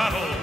battle.